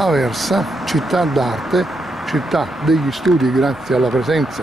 Aversa, città d'arte, città degli studi grazie alla presenza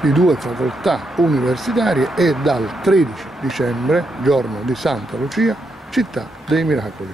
di due facoltà universitarie e dal 13 dicembre, giorno di Santa Lucia, città dei miracoli.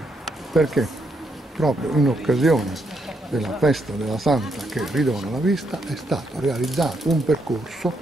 Perché proprio in occasione della festa della Santa che ridona la vista è stato realizzato un percorso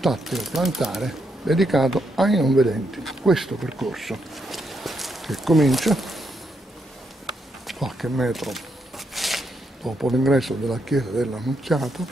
tattile plantare dedicato ai non vedenti. Questo percorso che comincia qualche metro dopo l'ingresso della chiesa dell'Annunziata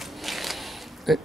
e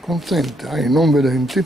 consente ai non vedenti,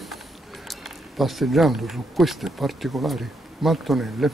passeggiando su queste particolari mattonelle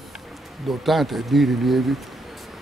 dotate di rilievi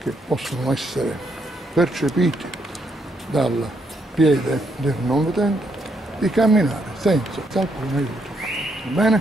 che possono essere percepiti dal piede del non vedente, di camminare senza alcun aiuto. Va bene?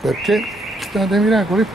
Perché dei miracoli?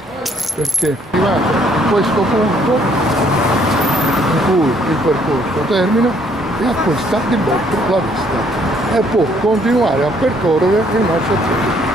Perché arrivato a questo punto in cui il percorso termina e acquista di botto la vista e può continuare a percorrere il marciapiede.